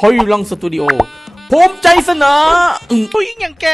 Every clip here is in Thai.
หอยลังสตูดิโอภูมิใจเสนอผู้หญิงอย่างแก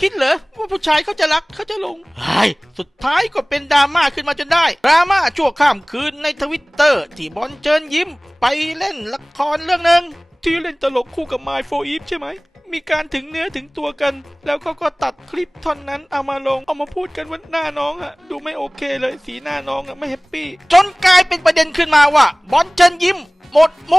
คิดเหรอ ว่าผู้ชายเขาจะรักเขาจะลงไอ้สุดท้ายก็เป็นดราม่าขึ้นมาจนได้ ดราม่าชั่วข้ามคืนในทวิตเตอร์ ที่บอลเชิญยิ้มไปเล่นละครเรื่องหนึ่งที่เล่นตลกคู่กับไมโฟอีฟใช่ไหม มีการถึงเนื้อถึงตัวกัน แล้วเขาก็ตัดคลิปท่อนนั้นเอามาลง เอามาพูดกันว่าหน้าน้องอะดูไม่โอเคเลยสีหน้าน้องอะไม่แฮปปี้ จนกลายเป็นประเด็นขึ้นมาว่า บอลเชิญยิ้ม หมดมุ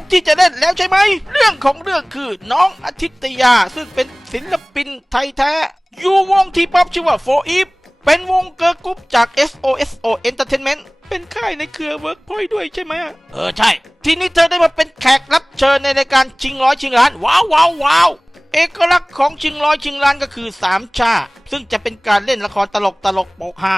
กที่จะเล่นแล้วใช่ไหม เรื่องของเรื่องคือน้องอาทิตยาซึ่งเป็นศิลปินไทยแท้ อยู่วงทีป๊อปชื่อว่าโฟอีฟเป็นวงเกิร์ลกรุ๊ปจาก SOSO Entertainment เป็นค่ายในเครือเวิร์กพอยด้วยใช่ไหมอะเออใช่ ทีนี้เธอได้มาเป็นแขกรับเชิญในรายการชิงร้อยชิงล้าน ว้าวว้าวว้าวเอกลักษณ์ของชิงร้อยชิงล้านก็คือสามชา ซึ่งจะเป็นการเล่นละครตลกตลกโปกฮา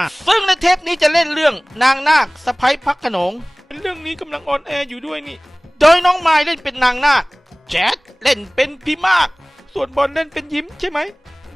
ซึ่งในเทปนี้จะเล่นเรื่องนางนาคสะพ้ยพักขนงเรื่องนี้กำลังออนแอร์อยู่ด้วยนี่ โดยน้องไม้เล่นเป็นนางนาคแจ๊ดเล่นเป็นพี่มาก ส่วนบอลเล่นเป็นยิ้มใช่ไหม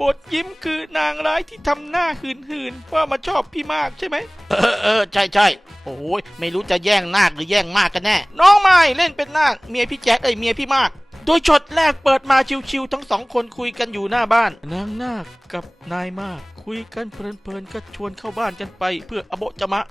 บทยิ้มคือนางร้ายที่ทำหน้าหืนๆว่ามาชอบพี่มากใช่ไหมเออเออใช่ใช่โอ้ยไม่รู้จะแย่งนาคหรือแย่งมากกันแน่ น้องไม้เล่นเป็นนาคเมียพี่แจ๊ดเอ้ยเมียพี่มาก โดยช็อตแรกเปิดมาชิวๆทั้งสองคนคุยกันอยู่หน้าบ้าน นางนาคกับนายมาก คุยกันเพลินๆก็ชวนเข้าบ้านกันไป เพื่ออโบจะมะ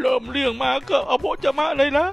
เริ่มเรื่องมาก็อโบจะมะเลยละ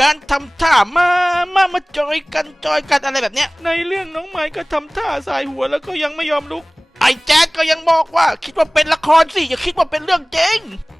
การทำท่ามามามาจอยกันจอยกันอะไรแบบเนี้ย ในเรื่องน้องไม้ก็ทำท่าสายหัวแล้วก็ยังไม่ยอมลุก ไอ้แจ๊ดก็ยังบอกว่าคิดว่าเป็นละครสิอย่าคิดว่าเป็นเรื่องจริง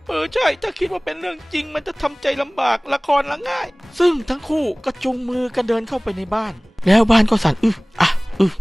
เออใช่ ถ้าคิดว่าเป็นเรื่องจริงมันจะทำใจลำบากละครละง่าย ซึ่งทั้งคู่ก็จูงมือกันเดินเข้าไปในบ้าน แล้วบ้านก็สั่นอึอะอึเออ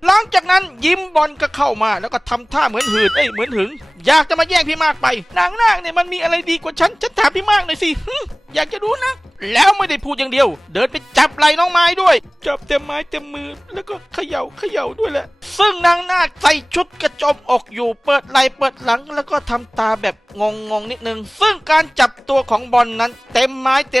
หลังจากนั้นยิ้มบอลก็เข้ามา แล้วก็ทำท่าเหมือนหืดเอ้ยเหมือนหึง อยากจะมาแย่งพี่มากไป นางนางเนี่ยมันมีอะไรดีกว่าฉันฉันถามพี่มากหน่อยสิหึอยากจะรู้นะ แล้วไม่ได้พูดอย่างเดียว เดินไปจับไหล่น้องไม้ด้วย จับเต็มไม้เต็มมือ แล้วก็เขย่าเขย่าด้วยแหละ ซึ่งนางนาคใส่ชุดกระโจมอกอยู่ เปิดไหล่เปิดหลัง แล้วก็ทำตาแบบงงงๆนิดนึง ซึ่งการจับตัวของบอลนั้น เต็มไม้เต็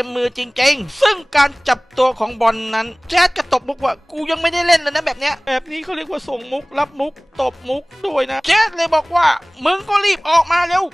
มมือจริงๆ ซึ่งการจับตัวของบอลนั้น แจ๊ดก็ตบมุกว่า กูยังไม่ได้เล่นเลยนะแบบเนี้ยแบบนี้เขาเรียกว่าส่งมุก รับมุก ตบมุกด้วยนะแจ๊ดเลยบอกว่า มึงก็รีบออกมาเร็ว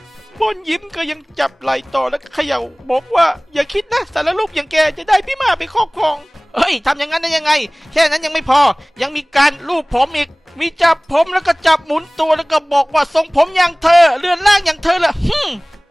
บอลยิ้มก็ยังจับไหล่ต่อแล้วเขย่าบอกว่า อย่าคิดนะสารลูกอย่างแกจะได้พี่มาไปครอบครอง เฮ้ยทำอย่างนั้นได้ยังไง แค่นั้นยังไม่พอ ยังมีการลูบผมอีก มีจับผมแล้วก็จับหมุนตัวแล้วก็บอกว่าทรงผมอย่างเธอ เรือนร่างอย่างเธอละฮึ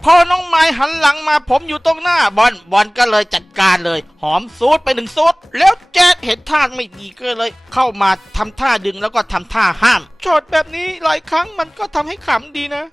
พอน้องไม้หันหลังมาผมอยู่ตรงหน้าบอลบอลก็เลยจัดการเลย หอมซูดไปหนึ่งซูดแล้วแจ๊ดเห็นท่าไม่ดีก็เลย เข้ามาทำท่าดึงแล้วก็ทำท่าห้ามช็อตแบบนี้หลายครั้งมันก็ทำให้ขำดีนะ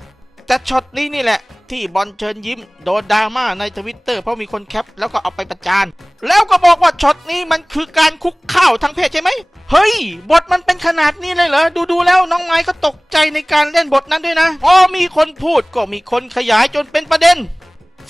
แต่ช็อตนี้นี่แหละ ที่บอลเชิญยิ้ม โดนดราม่าในทวิตเตอร์เพราะมีคนแคปแล้วก็เอาไปประจาน แล้วก็บอกว่าช็อตนี้มันคือการคุกข้าวทางเพศใช่ไหม เฮ้ย บทมันเป็นขนาดนี้เลยเหรอ ดูดูแล้วน้องไม้ก็ตกใจในการเล่นบทนั้นด้วยนะพอมีคนพูดก็มีคนขยายจนเป็นประเด็น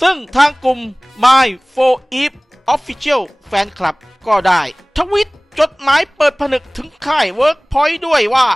ซึ่งทางกลุ่ม My 4 Eve Official Fan Club ก็ได้ ทวิตจดหมายเปิดผนึกถึงค่าย Workpoint ด้วยว่า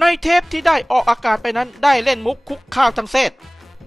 ในเทปที่ได้ออกอากาศไปนั้นได้เล่นมุกคุกข้าวทางเพศ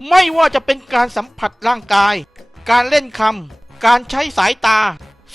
ไม่ว่าจะเป็นการสัมผัสร่างกาย การเล่นคำ การใช้สายตา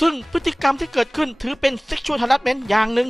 ซึ่งพฤติกรรมที่เกิดขึ้นถือเป็น sexual harassment อย่างหนึ่ง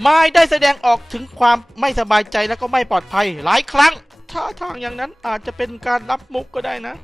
ไม้ได้แสดงออกถึงความไม่สบายใจและก็ไม่ปลอดภัยหลายครั้งท่าทางอย่างนั้นอาจจะเป็นการรับมุกก็ได้นะ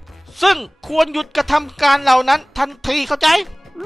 ซึ่งควรหยุดกระทำการเหล่านั้นทันทีเข้าใจ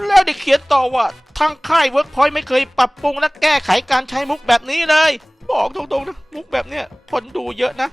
แล้วได้เขียนต่อว่าทางค่ายเวิร์กพอยต์ไม่เคยปรับปรุงและแก้ไขการใช้มุกแบบนี้เลย บอกตรงๆนะ มุกแบบเนี้ยคนดูเยอะนะ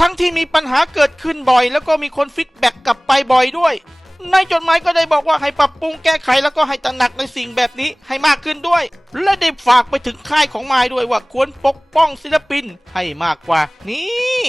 ทั้งที่มีปัญหาเกิดขึ้นบ่อย แล้วก็มีคนฟีดแบ็กกลับไปบ่อยด้วย ในจดหมายก็ได้บอกว่าให้ปรับปรุงแก้ไขแล้วก็ให้ตระหนักในสิ่งแบบนี้ให้มากขึ้นด้วย และได้ฝากไปถึงค่ายของไมายด้วยว่าควรปกป้องศิลปินให้มากกว่านี่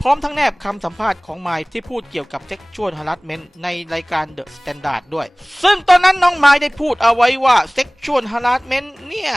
พร้อมทั้งแนบคำสัมภาษณ์ของไมายที่พูดเกี่ยวกับ sexual harassment ในรายการ The Standard ด้วย ซึ่งตอนนั้นน้องไมายได้พูดเอาไว้ว่า sexual harassment เนี่ย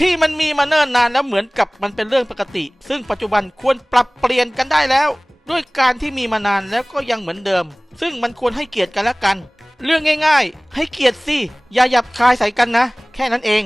ที่มันมีมาเนิ่นนานแล้วเหมือนกับมันเป็นเรื่องปกติ ซึ่งปัจจุบันควรปรับเปลี่ยนกันได้แล้ว ด้วยการที่มีมานานแล้วก็ยังเหมือนเดิม ซึ่งมันควรให้เกียรติกันและกัน เรื่องง่าย ๆ ให้เกียรติสิอย่าหยับคายใส่กันนะ แค่นั้นเอง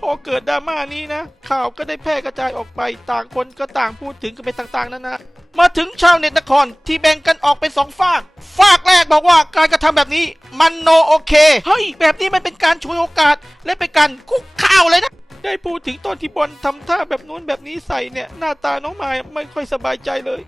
พอเกิดดราม่านี้นะ ข่าวก็ได้แพร่กระจายออกไปต่างคนก็ต่างพูดถึงกันไปต่างๆนานามาถึงชาวเน็ตนครที่แบ่งกันออกเป็นสองฝากฝากแรกบอกว่าการกระทำแบบนี้มันโนโอเค เฮ้ย แบบนี้มันเป็นการช่วยโอกาสและเป็นการคุกข่าวเลยนะ ได้พูดถึงตอนที่บอลทำท่าแบบนู้นแบบนี้ใส่เนี่ย หน้าตาน้องมายไม่ค่อยสบายใจเลย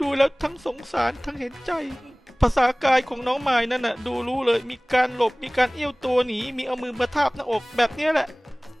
ดูแล้วทั้งสงสารทั้งเห็นใจ ภาษากายของน้องมายนั่นน่ะ ดูรู้เลยมีการหลบมีการเอี้ยวตัวหนีมีเอามือมาทาบหน้าอกแบบนี้แหละ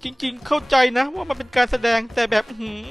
จริงๆ เข้าใจนะว่ามันเป็นการแสดงแต่แบบหือ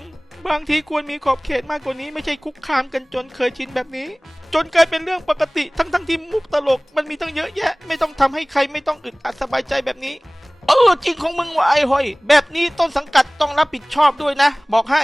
บางทีควรมีขอบเขตมากกว่านี้ไม่ใช่คุกคามกันจนเคยชินแบบนี้ จนกลายเป็นเรื่องปกติทั้งทั้งๆที่มุกตลก มันมีตั้งเยอะแยะ ไม่ต้องทำให้ใครไม่ต้องอึดอัดสบายใจแบบนี้ เออจริงของมึงว่ะไอ้หอย แบบนี้ต้นสังกัดต้องรับผิดชอบด้วยนะ บอกให้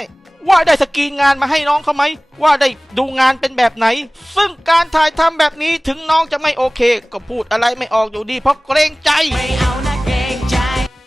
ว่าได้สกรีนงานมาให้น้องเขาไหม ว่าได้ดูงานเป็นแบบไหน ซึ่งการถ่ายทำแบบนี้ถึงน้องจะไม่โอเค ก็พูดอะไรไม่ออกอยู่ดีเพราะเกรงใจ ไม่เอานะเกรงใจ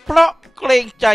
เพราะเกรงใจ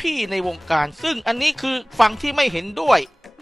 พี่ๆในวงการ ซึ่งอันนี้คือฝั่งที่ไม่เห็นด้วย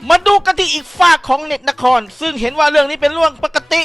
มาดูกันที่อีกฝากของเน็ตนคร ซึ่งเห็นว่าเรื่องนี้เป็นเรื่องปกติ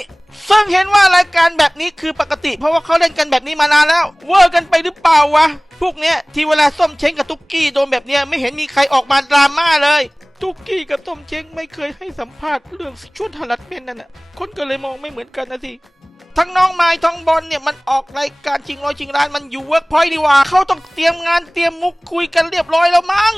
ซึ่งเห็นว่ารายการแบบนี้คือปกติ เพราะว่าเขาเล่นกันแบบนี้มานานแล้ว เวอร์กันไปหรือเปล่าวะ พวกเนี้ยที่เวลาส้มเช้งกับตุ๊กกี้โดนแบบเนี้ยไม่เห็นมีใครออกมาดราม่าเลยตุกกี้กับส้มเช้งไม่เคยให้สัมภาษณ์เรื่องชุดฮารัดเมนนั่นน่ะคนก็เลยมองไม่เหมือนกันนะสิทั้งน้องไม้ทั้งบอลเนี่ยมันออกรายการชิงร้อยชิงล้านมันอยู่เวิร์กพอยต์ดีว่าเขาต้องเตรียมงานเตรียมมุกคุยกันเรียบร้อยแล้วมั้ง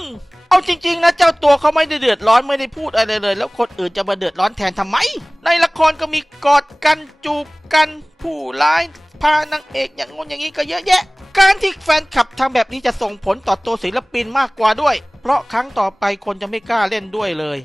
เอาจริงๆนะเจ้าตัวเขาไม่ได้เดือดร้อนไม่ได้พูดอะไรเลย แล้วคนอื่นจะมาเดือดร้อนแทนทำไม ในละครก็มีกอดกันจูบกันผู้ร้ายพานางเอกอย่างงนอย่างนี้ก็เยอะแยะ การที่แฟนคลับทำแบบนี้จะส่งผลต่อตัวศิลปินมากกว่าด้วย เพราะครั้งต่อไปคนจะไม่กล้าเล่นด้วยเลย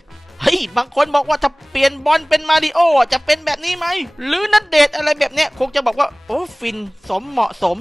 เฮ้ยบางคนบอกว่าถ้าเปลี่ยนบอลเป็นมาริโอจะเป็นแบบนี้ไหม หรือนัดเดทอะไรแบบเนี้ยคงจะบอกว่า โอ้ฟินสมเหมาะสม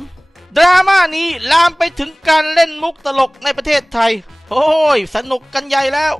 ดราม่านี้ลามไปถึงการเล่นมุกตลกในประเทศไทย โอ้ย สนุกกันใหญ่แล้ว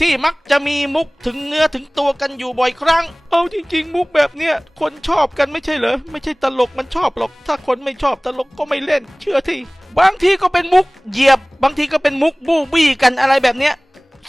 ที่มักจะมีมุกถึงเนื้อถึงตัวกันอยู่บ่อยครั้ง เอาจริง ๆ มุกแบบเนี้ยคนชอบกันไม่ใช่เหรอ ไม่ใช่ตลกมันชอบหรอก ถ้าคนไม่ชอบตลกก็ไม่เล่น เชื่อที่ บางทีก็เป็นมุกเหยียบ บางทีก็เป็นมุกบูบี้กันอะไรแบบเนี้ย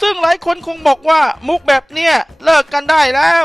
ซึ่งหลายคนคงบอกว่ามุกแบบเนี้ยเลิกกันได้แล้ว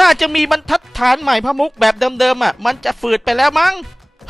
น่าจะมีบรรทัดฐานใหม่เพราะมุกแบบเดิมๆอะ มันจะฝืดไปแล้วมั้ง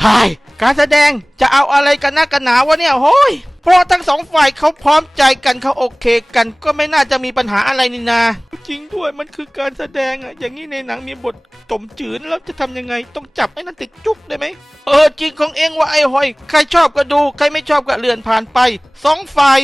ไฮายการแสดงจะเอาอะไรกันนักกันหนาวะเนี่ยโฮ้ย เพราะทั้งสองฝ่ายเขาพร้อมใจกันเขาโอเคกันก็ไม่น่าจะมีปัญหาอะไรนี่นาจริงด้วยมันคือการแสดงอะอย่างนี้ในหนังมีบทจมจืนแล้วจะทำยังไง ต้องจับไอ้นั่นติดจุกได้ไหมเออจริงของเองว่าไอ้หอย ใครชอบก็ดู ใครไม่ชอบก็เลื่อนผ่านไปสองฝ่าย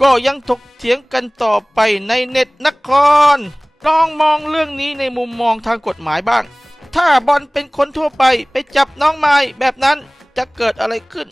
ก็ยังถกเถียงกันต่อไปในเน็ตนครลองมองเรื่องนี้ในมุมมองทางกฎหมายบ้าง ถ้าบอลเป็นคนทั่วไปไปจับน้องไม้แบบนั้นจะเกิดอะไรขึ้น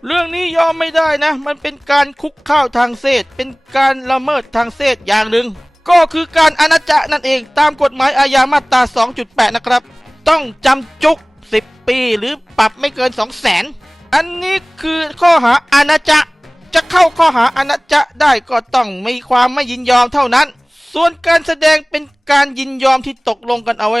เรื่องนี้ยอมไม่ได้นะ มันเป็นการคุกข้าวทางเศษ เป็นการละเมิดทางเศษอย่างหนึ่ง ก็คือการอนาจารนั่นเองตามกฎหมายอาญามาตรา 2.8 นะครับ ต้องจำจุก 10 ปีหรือปรับไม่เกิน 2 0 0 0 0อันนี้คือข้อหาอาณาจารจะเข้าข้อหาอาณาจารได้ก็ต้องมีความไม่ยินยอมเท่านั้น ส่วนการแสดงเป็นการยินยอมที่ตกลงกันเอาไว้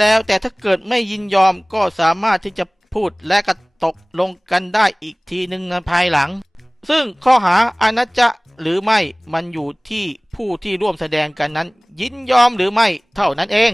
แล้ว แต่ถ้าเกิดไม่ยินยอมก็สามารถที่จะพูดและก็ ตกลงกันได้อีกทีหนึ่งในภายหลัง ซึ่งข้อหาอาณาจารหรือไม่มันอยู่ที่ผู้ที่ร่วมแสดงกันนั้น ยินยอมหรือไม่เท่านั้นเอง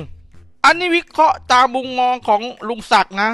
อันนี้วิเคราะห์ตามมุมมองของลุงศักดิ์นะ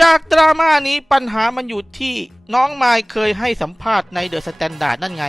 จากดราม่านี้ปัญหามันอยู่ที่น้องไมายเคยให้สัมภาษณ์ในเดอะสแตนดาร์ดนั่นไง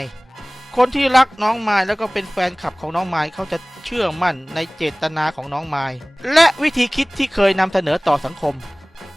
คนที่รักน้องไมายแล้วก็เป็นแฟนคลับของน้องไมายเขาจะเชื่อมั่นในเจตนาของน้องไมายและวิธีคิดที่เคยนำเสนอต่อสังคม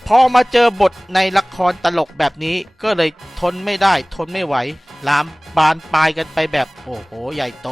พอมาเจอบทในละครตลกแบบนี้ก็เลยทนไม่ได้ทนไม่ไหวลามบานปลายกันไปแบบ โอ้โห ใหญ่โต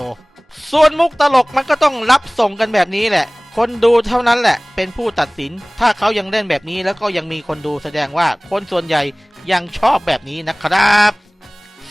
ส่วนมุกตลกมันก็ต้องรับส่งกันแบบนี้แหละ คนดูเท่านั้นแหละ เป็นผู้ตัดสิน ถ้าเขายังเล่นแบบนี้แล้วก็ยังมีคนดูแสดงว่าคนส่วนใหญ่ยังชอบแบบนี้นะครับ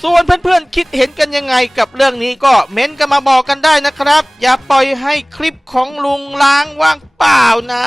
ส่วนเพื่อนๆคิดเห็นกันยังไงกับเรื่องนี้ก็เม้นต์กันมาบอกกันได้นะครับ อย่าปล่อยให้คลิปของลุงล้างว่างเปล่านะ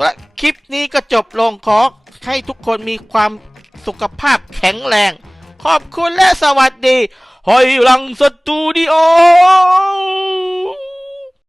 และคลิปนี้ก็จบลงขอให้ทุกคนมีความสุขภาพแข็งแรง ขอบคุณและสวัสดีหอยหลังสตูดิโอ